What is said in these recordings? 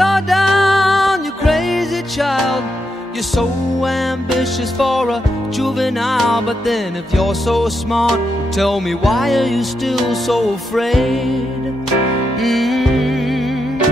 Slow down, you crazy child. You're so ambitious for a juvenile, but then if you're so smart, tell me why are you still so afraid? Mm.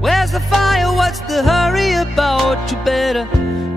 Where's the fire? What's the hurry about? You better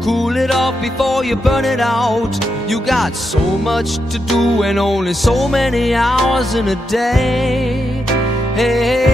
cool it off before you burn it out. You got so much to do and only so many hours in a day. Hey,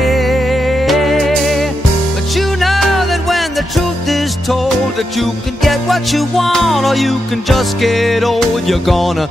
that you can get what you want or you can just get old, you're gonna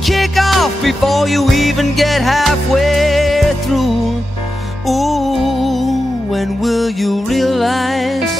kick off before you even get halfway through. Ooh, when will you realize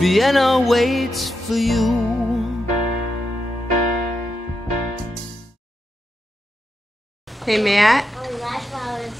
Vienna waits for you? Hey Matt, Oh, marshmallows.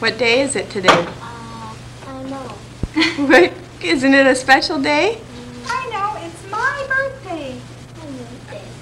what day is it today? Uh, I don't know. What, isn't it a special day? I know, it's my birthday.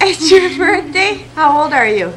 It's your birthday? How old are you?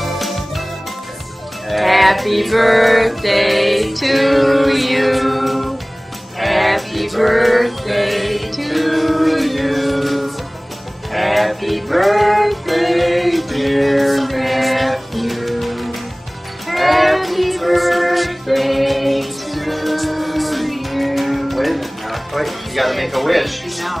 Make a wish. You cannot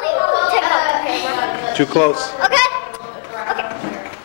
wait. Take off the paper. Too close. Okay? Okay.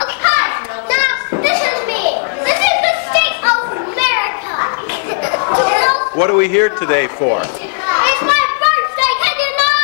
Okay, hi. Now, this is me. This is the state of America. Do you know? What are we here today for? It's my birthday. Can you know?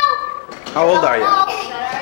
How old are you?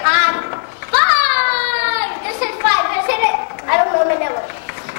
I'm five. This is five, isn't it? I don't know my number.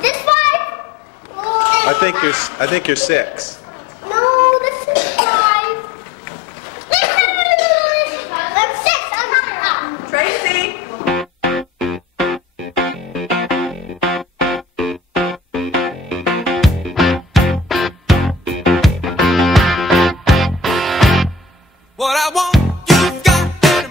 This five? I think you're. I think you're six.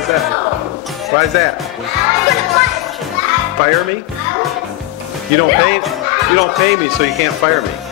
Why is that? Why is that? Fire me? You don't pay. You don't pay me, so you can't fire me.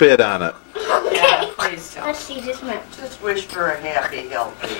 Spit on it. Yeah, please don't. Let's see this one. Just wish for a happy, healthy.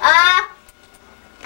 Ah,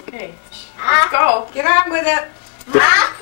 Okay, ah, go. Get on with it. ah.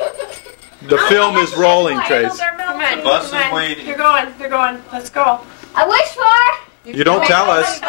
The film is rolling, Trace. Candles are Come on, bus come is on. waiting. They're going. They're going. Let's go. I wish for. You don't tell us.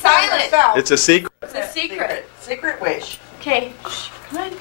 Silent. It's a secret. It's a secret. Secret wish. Okay. Shh, Come on.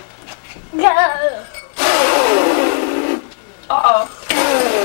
No. Uh oh.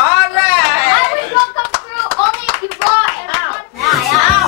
All I wish will come through only if you brought and ow.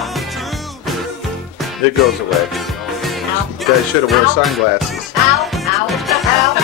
It goes away. You guys should have worn sunglasses. Ow, ow, ow.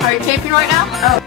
Are you taping right now? Oh.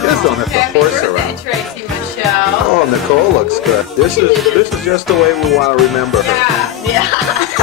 You guys don't have to force around. Tracy Michelle. Oh, Nicole looks good. This is this is just the way we want to remember her. Yeah. yeah.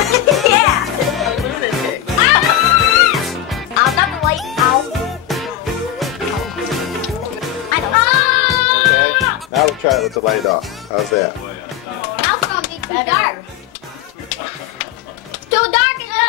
try it with the light off. How's that? Now it's gonna be too dark. Too dark in the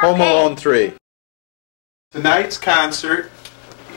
Home Alone 3. Tonight's concert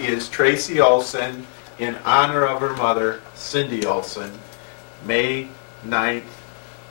is Tracy Olson in honor of her mother, Cindy Olson, May 9th,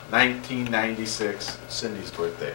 1996, Cindy's birthday.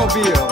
Automobile.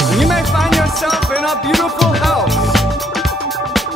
And you may find yourself in a beautiful house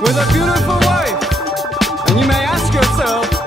with a beautiful wife. And you may ask yourself,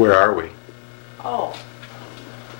Where are we? oh,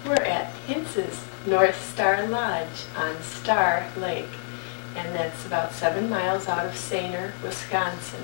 we're at Hintz's North Star Lodge on Star Lake. And that's about seven miles out of Sayner, Wisconsin.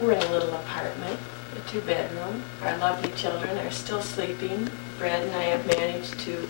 We're in a little apartment, a two-bedroom. Our lovely children are still sleeping. Brad and I have managed to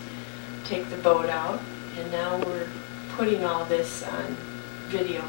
take the boat out, and now we're putting all this on video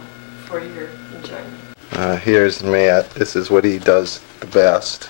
for your enjoyment. Uh, here's Matt. This is what he does the best.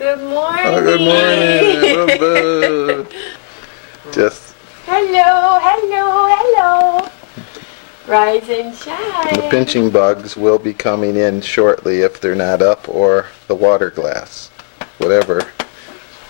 Good morning. Oh, good morning. boo. Just. Hello, hello, hello. Rise and shine. The pinching bugs will be coming in shortly if they're not up or the water glass. Whatever.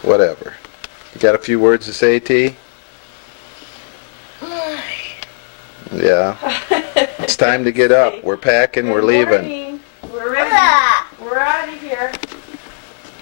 Whatever. You got a few words to say, T? yeah. it's time to get up. We're packing, good we're leaving. Morning. We're ready.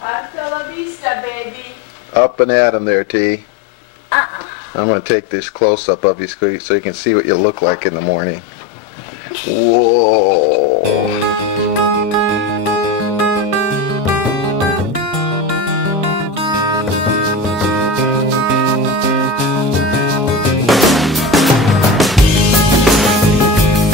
Hasta la vista, baby. Up and at 'em there, T. Uh -uh. I'm going to take this close-up of you so you can see what you look like in the morning. Whoa.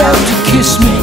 out to kiss me.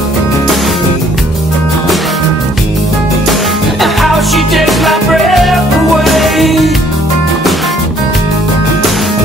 and How she takes my breath away,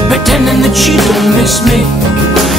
pretending that she don't miss me.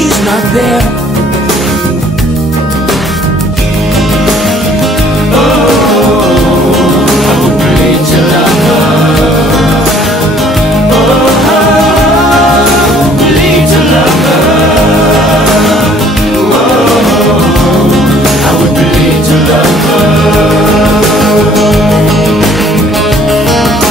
she's not there.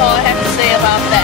all I have to say about that.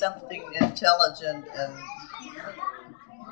Something intelligent and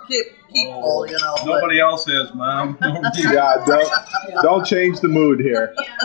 keep people, oh, you know. but- Nobody else has, Mom. Yeah, don't don't change the mood here.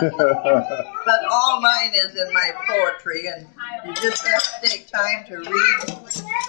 But all mine is in my poetry, and you just have to take time to read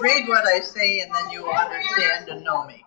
read what I say, and then you understand and know me.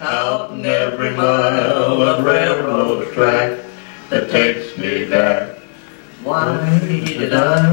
Out in every mile of railroad track that takes me back. Why did I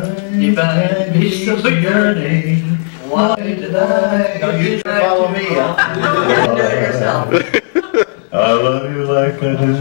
find me so yearning? Why did I? Now you can follow me. Do it yourself. I love you like I do.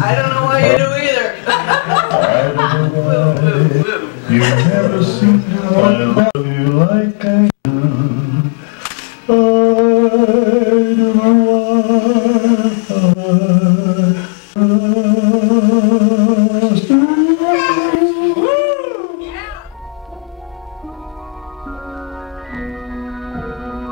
I don't know why you do either.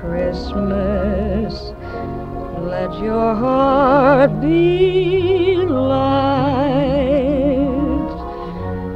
Christmas. Let your heart be light.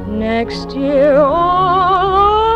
Next year, all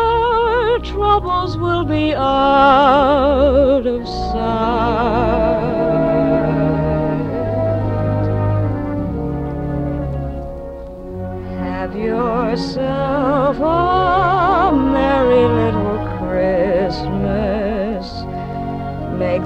our troubles will be out of sight.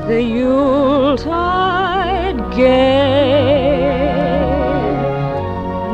The Yuletide gay.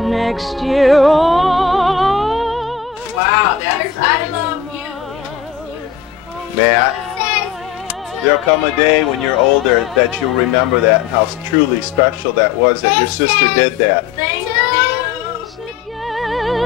Next year, all Wow, that's. I love Matt, there'll come a day when you're older that you'll remember that and how truly special that was that your sister did that. Thank you.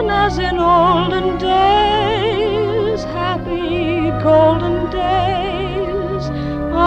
as in olden days, happy golden days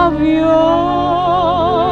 of yore.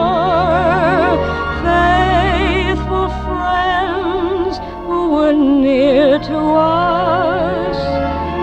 Faithful friends who were near to us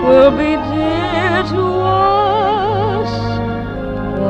will be dear to us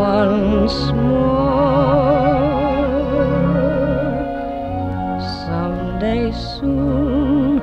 once more. Someday soon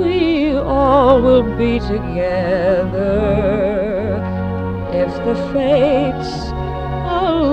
we all will be together if the fates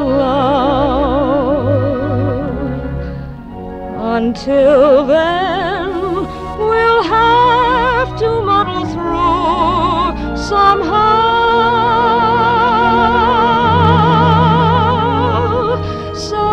allow. Until then, we'll have to muddle through somehow. So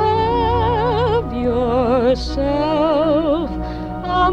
have yourself a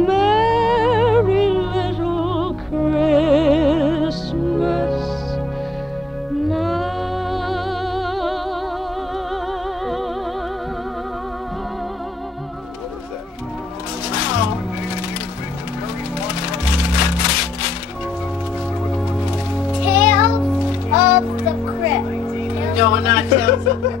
not Tales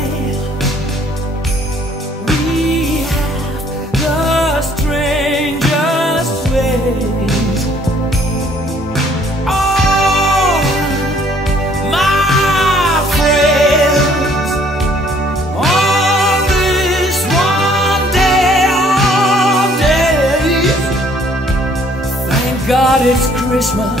but it's Christmas.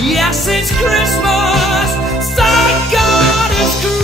Yes, it's Christmas. Thank God it's Christmas.